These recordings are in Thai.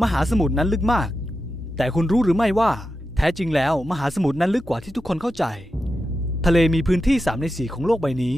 มหาสมุทรนั้นลึกมาก แต่คุณรู้หรือไม่ว่า แท้จริงแล้วมหาสมุทรนั้นลึกกว่าที่ทุกคนเข้าใจ ทะเลมีพื้นที่ 3 ใน 4 ของโลกใบนี้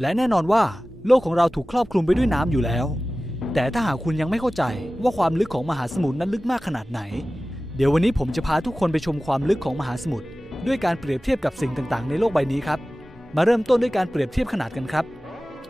และแน่นอนว่าโลกของเราถูกครอบคลุมไปด้วยน้ำอยู่แล้ว แต่ถ้าหากคุณยังไม่เข้าใจว่าความลึกของมหาสมุทรนั้นลึกมากขนาดไหน เดี๋ยววันนี้ผมจะพาทุกคนไปชมความลึกของมหาสมุทรด้วยการเปรียบเทียบกับสิ่งต่างๆ ในโลกใบนี้ครับ มาเริ่มต้นด้วยการเปรียบเทียบขนาดกันครับ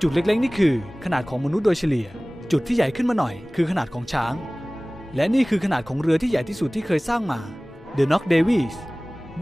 จุดเล็กๆ นี่คือ ขนาดของมนุษย์โดยเฉลี่ย จุดที่ใหญ่ขึ้นมาหน่อย คือขนาดของช้าง และนี่คือขนาดของเรือที่ใหญ่ที่สุดที่เคยสร้างมา The Knock Davies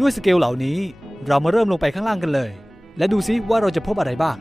ด้วยสเกลเหล่านี้เรามาเริ่มลงไปข้างล่างกันเลย และดูซิว่าเราจะพบอะไรบ้าง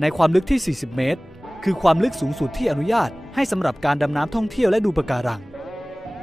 ในความลึกที่ 40 เมตร คือความลึกสูงสุดที่อนุญาต ให้สำหรับการดำน้ำท่องเที่ยวและดูปะการัง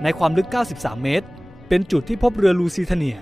ในความลึก 93 เมตร เป็นจุดที่พบเรือลูซิเทเนีย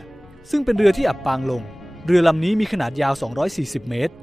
ซึ่งเป็นเรือที่อับปางลง เรือลำนี้มีขนาดยาว 240 เมตร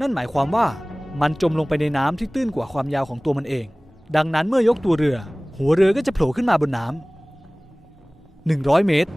นั่นหมายความว่ามันจมลงไปในน้ำที่ตื้นกว่าความยาวของตัวมันเอง ดังนั้นเมื่อยกตัวเรือ หัวเรือก็จะโผล่ขึ้นมาบนน้ำ100 เมตร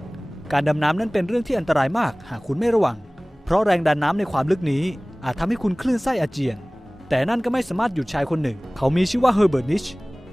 การดำน้ำนั้นเป็นเรื่องที่อันตรายมากหากคุณไม่ระวัง เพราะแรงดันน้ำในความลึกนี้ อาจทำให้คุณคลื่นไส้อาเจียน แต่นั่นก็ไม่สามารถหยุดชายคนหนึ่ง เขามีชื่อว่าเฮอร์เบิร์ตนิช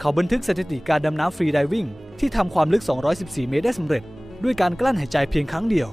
เขาบันทึกสถิติการดำน้ำฟรีไดวิ่งที่ทำความลึก 214 เมตรได้สำเร็จ ด้วยการกลั้นหายใจเพียงครั้งเดียว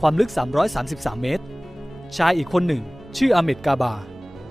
ความลึก 333 เมตร ชายอีกคนหนึ่ง ชื่ออาเมดกาบา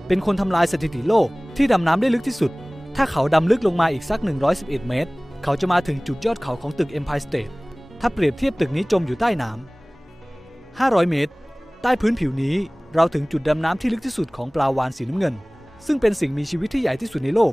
เป็นคนทำลายสถิติโลกที่ดำน้ำได้ลึกที่สุด ถ้าเขาดำลึกลงมาอีกสัก 111 เมตร เขาจะมาถึงจุดยอดเขาของตึก Empire State ถ้าเปรียบเทียบตึกนี้จมอยู่ใต้น้ำ 500 เมตร ใต้พื้นผิวนี้เราถึงจุดดำน้ำที่ลึกที่สุดของปลาวาฬสีน้ำเงิน ซึ่งเป็นสิ่งมีชีวิตที่ใหญ่ที่สุดในโลก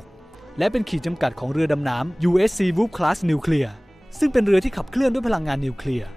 และเป็นขีดจำกัดของเรือดำน้ำ USC Wolf Class Nuclear ซึ่งเป็นเรือที่ขับเคลื่อนด้วยพลังงานนิวเคลียร์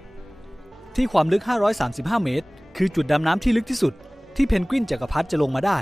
ที่ความลึก 535 เมตร คือจุดดำน้ำที่ลึกที่สุด ที่เพนกวินจักรพรรดิจะลงมาได้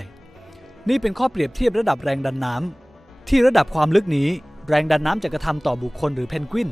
นี่เป็นข้อเปรียบเทียบระดับแรงดันน้ำ ที่ระดับความลึกนี้ แรงดันน้ำจะกระทำต่อบุคคลหรือเพนกวิน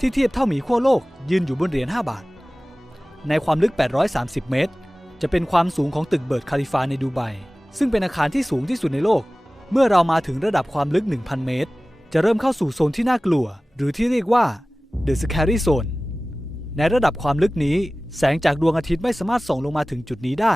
ที่เทียบเท่าหมีขั้วโลกยืนอยู่บนเหรียญ5บาท ในความลึก 830 เมตร จะเป็นความสูงของตึกเบิร์ดคาลิฟาในดูไบซึ่งเป็นอาคารที่สูงที่สุดในโลก เมื่อเรามาถึงระดับความลึก 1,000 เมตร จะเริ่มเข้าสู่โซนที่น่ากลัว หรือที่เรียกว่า The Scary Zone ในระดับความลึกนี้ แสงจากดวงอาทิตย์ไม่สามารถส่องลงมาถึงจุดนี้ได้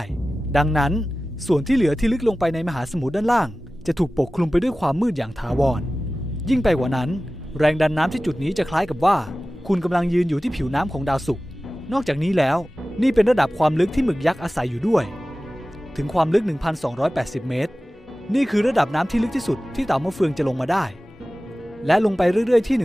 ดังนั้นส่วนที่เหลือที่ลึกลงไปในมหาสมุทรด้านล่าง จะถูกปกคลุมไปด้วยความมืดอย่างถาวร ยิ่งไปกว่านั้น แรงดันน้ำที่จุดนี้จะคล้ายกับว่า คุณกำลังยืนอยู่ที่ผิวน้ำของดาวศุกร์นอกจากนี้แล้ว นี่เป็นระดับความลึกที่หมึกยักษ์อาศัยอยู่ด้วย ถึงความลึก 1,280 เมตร นี่คือระดับน้ำที่ลึกที่สุดที่เต่ามะเฟืองจะลงมาได้ และลงไปเรื่อยๆที่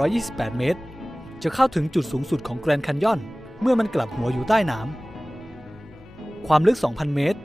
1,828 เมตร จะเข้าถึงจุดสูงสุดของแกรนด์แคนยอน เมื่อมันกลับหัวอยู่ใต้น้ำความลึก 2,000 เมตร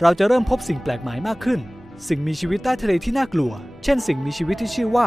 เราจะเริ่มพบสิ่งแปลกใหมายมากขึ้น สิ่งมีชีวิตใต้ทะเลที่น่ากลัว เช่นสิ่งมีชีวิตที่ชื่อว่า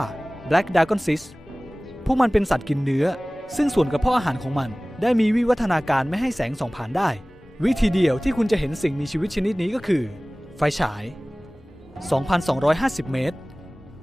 Black Dragon Sis พวกมันเป็นสัตว์กินเนื้อ ซึ่งส่วนกระเพาะอาหารของมัน ได้มีวิวัฒนาการไม่ให้แสงส่องผ่านได้ วิธีเดียวที่คุณจะเห็นสิ่งมีชีวิตชนิดนี้ก็คือ ไฟฉาย 2,250 เมตร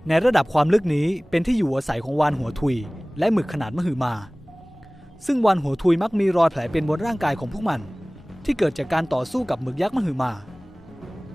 ในระดับความลึกนี้เป็นที่อยู่อาศัยของวานหัวทุย และหมึกขนาดมหึมา ซึ่งวานหัวทุยมักมีรอยแผลเป็นบนร่างกายของพวกมัน ที่เกิดจากการต่อสู้กับหมึกยักษ์มหึมา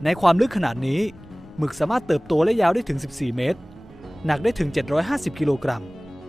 ในความลึกขนาดนี้ หมึกสามารถเติบโตและยาวได้ถึง 14 เมตร หนักได้ถึง 750 กิโลกรัม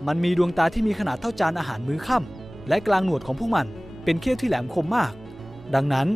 มันมีดวงตาที่มีขนาดเท่าจานอาหารมื้อค่ำและกลางหนวดของพวกมันเป็นเขี้ยวที่แหลมคมมาก ดังนั้น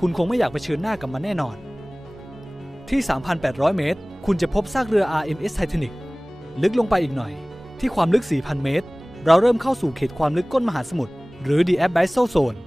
คุณคงไม่อยากเผชิญหน้ากับมันแน่นอน ที่ 3,800 เมตร คุณจะพบซากเรือ RMS Titanic ลึกลงไปอีกหน่อย ที่ความลึก 4,000 เมตร เราเริ่มเข้าสู่เขตความลึกก้นมหาสมุทรหรือ The Abyssal Zone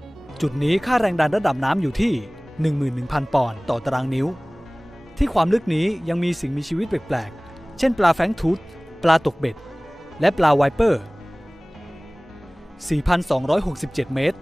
จุดนี้ค่าแรงดันระดับน้ำอยู่ที่ 11,000 ปอนด์ต่อตารางนิ้ว ที่ความลึกนี้ยังมีสิ่งมีชีวิตแปลกๆ เช่นปลาแฟงทูธปลาตกเบ็ด และปลาไวเปอร์ 4,267 เมตร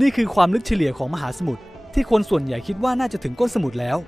นี่คือความลึกเฉลี่ยของมหาสมุทรที่คนส่วนใหญ่คิดว่าน่าจะถึงก้นสมุทรแล้ว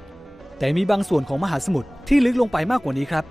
แต่มีบางส่วนของมหาสมุทรที่ลึกลงไปมากกว่านี้ครับ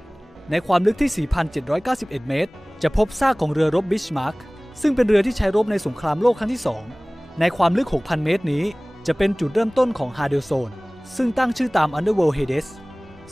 ในความลึกที่ 4,791 เมตร จะพบซากของเรือรบบิชมาร์กซึ่งเป็นเรือที่ใช้รบในสงครามโลกครั้งที่ 2 ในความลึก 6,000 เมตรนี้ จะเป็นจุดเริ่มต้นของฮาเดลโซน ซึ่งตั้งชื่อตาม Underworld Hades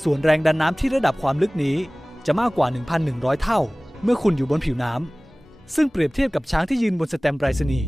ส่วนแรงดันน้ำที่ระดับความลึกนี้จะมากกว่า 1,100 เท่า เมื่อคุณอยู่บนผิวน้ำ ซึ่งเปรียบเทียบกับช้างที่ยืนบนสแตมไปรษณี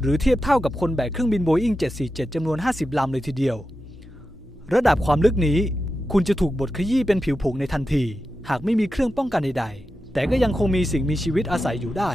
หรือเทียบเท่ากับคนแบกเครื่องบินโบอิ้ง747จำนวน 50 ลำเลยทีเดียว ระดับความลึกนี้ คุณจะถูกบดขยี้เป็นผิวผงในทันที หากไม่มีเครื่องป้องกันใดๆ แต่ก็ยังคงมีสิ่งมีชีวิตอาศัยอยู่ได้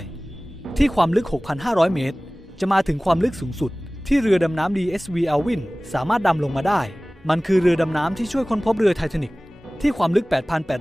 ที่ความลึก 6,500 เมตร จะมาถึงความลึกสูงสุด ที่เรือดำน้ำ DSV Alwyn สามารถดำลงมาได้ มันคือเรือดำน้ำที่ช่วยค้นพบเรือไททานิกที่ความลึก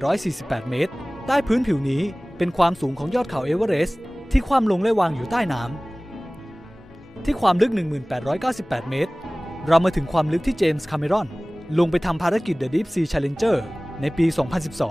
8,848 เมตร ใต้พื้นผิวนี้เป็นความสูงของยอดเขาเอเวอเรสต์ที่คว่ำลงและวางอยู่ใต้น้ำที่ความลึก 1898 เมตร เรามาถึงความลึกที่เจมส์คาเมรอนลงไปทำภารกิจ The Deep Sea Challenger ในปี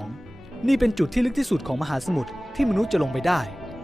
2012 นี่เป็นจุดที่ลึกที่สุดของมหาสมุทรที่มนุษย์จะลงไปได้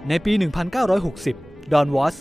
ในปี 1960 ดอนวอส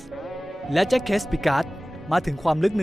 และแจ็คเคสปิการ์ดมาถึงความลึก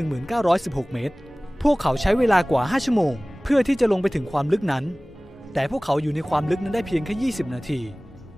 1916 เมตร พวกเขาใช้เวลากว่า 5 ชั่วโมง เพื่อที่จะลงไปถึงความลึกนั้น แต่พวกเขาอยู่ในความลึกนั้นได้เพียงแค่ 20 นาที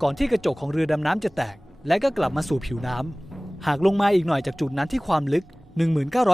ก่อนที่กระจกของเรือดำน้ำจะแตก และก็กลับมาสู่ผิวน้ำ หากลงมาอีกหน่อยจากจุดนั้นที่ความลึก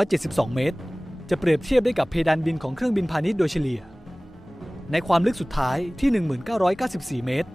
1972 เมตร จะเปรียบเทียบได้กับเพดานบินของเครื่องบินพาณิชย์โดยเฉลี่ย ในความลึกสุดท้ายที่ 1994 เมตร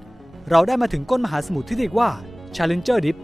เราได้มาถึงก้นมหาสมุทรที่เรียกว่า Challenger Deep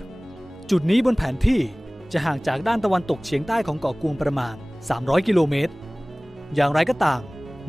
จุดนี้บนแผนที่จะห่างจากด้านตะวันตกเฉียงใต้ของเกาะกวงประมาณ 300 กิโลเมตร อย่างไรก็ตาม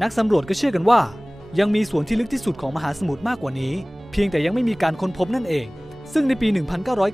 นักสำรวจก็เชื่อกันว่า ยังมีส่วนที่ลึกที่สุดของมหาสมุทรมากกว่านี้ เพียงแต่ยังไม่มีการค้นพบนั่นเอง ซึ่งในปี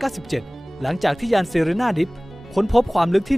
1997 หลังจากที่ยานเซเรนาดิฟค้นพบความลึกที่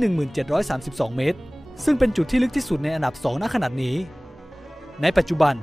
1732 เมตร ซึ่งเป็นจุดที่ลึกที่สุดในอันดับ 2 ณขนาดนี้ ในปัจจุบัน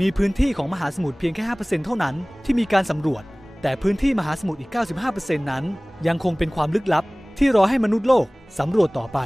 มีพื้นที่ของมหาสมุทรเพียงแค่ 5%เท่านั้นที่มีการสำรวจ แต่พื้นที่มหาสมุทรอีก 95%นั้น ยังคงเป็นความลึกลับที่รอให้มนุษย์โลกสำรวจต่อไป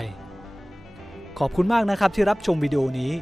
ขอบคุณมากนะครับที่รับชมวิดีโอนี้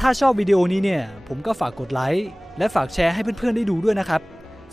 ถ้าชอบวิดีโอนี้เนี่ย ผมก็ฝากกดไลค์และฝากแชร์ให้เพื่อนๆได้ดูด้วยนะครับ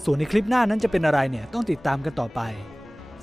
ส่วนในคลิปหน้านั้นจะเป็นอะไรเนี่ยต้องติดตามกันต่อไป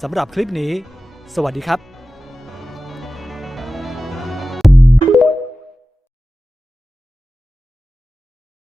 สำหรับคลิปนี้ สวัสดีครับ